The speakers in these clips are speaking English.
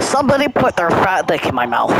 Somebody put their fat dick in my mouth.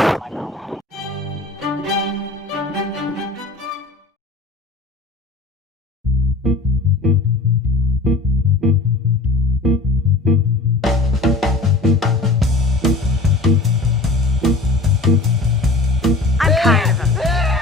I'm kind of a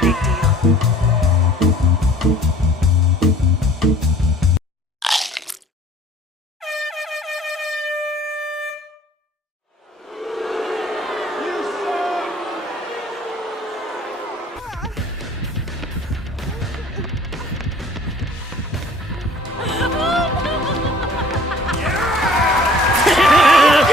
big deal.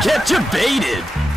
Get debated!